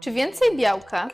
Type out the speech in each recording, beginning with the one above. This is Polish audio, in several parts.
Czy więcej białka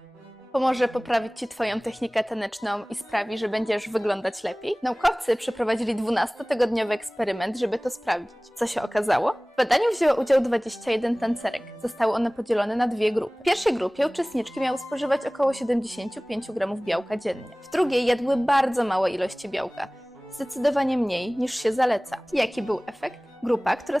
pomoże poprawić Ci Twoją technikę taneczną i sprawi, że będziesz wyglądać lepiej? Naukowcy przeprowadzili 12-tygodniowy eksperyment, żeby to sprawdzić. Co się okazało? W badaniu wzięło udział 21 tancerek. Zostały one podzielone na dwie grupy. W pierwszej grupie uczestniczki miały spożywać około 75 gramów białka dziennie. W drugiej jadły bardzo małe ilości białka, zdecydowanie mniej niż się zaleca. Jaki był efekt? Grupa, która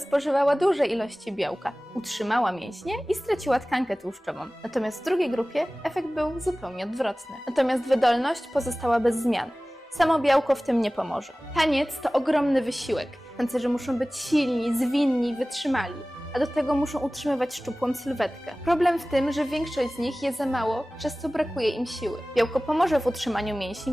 spożywała duże ilości białka, utrzymała mięśnie i straciła tkankę tłuszczową. Natomiast w drugiej grupie efekt był zupełnie odwrotny. Natomiast wydolność pozostała bez zmian. Samo białko w tym nie pomoże. Taniec to ogromny wysiłek. Tancerze muszą być silni, zwinni, wytrzymali, a do tego muszą utrzymywać szczupłą sylwetkę. Problem w tym, że większość z nich je za mało, przez co brakuje im siły. Białko pomoże w utrzymaniu mięśni,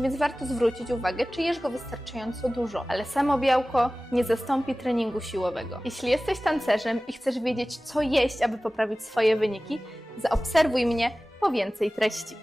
więc warto zwrócić uwagę, czy jesz go wystarczająco dużo. Ale samo białko nie zastąpi treningu siłowego. Jeśli jesteś tancerzem i chcesz wiedzieć, co jeść, aby poprawić swoje wyniki, zaobserwuj mnie po więcej treści.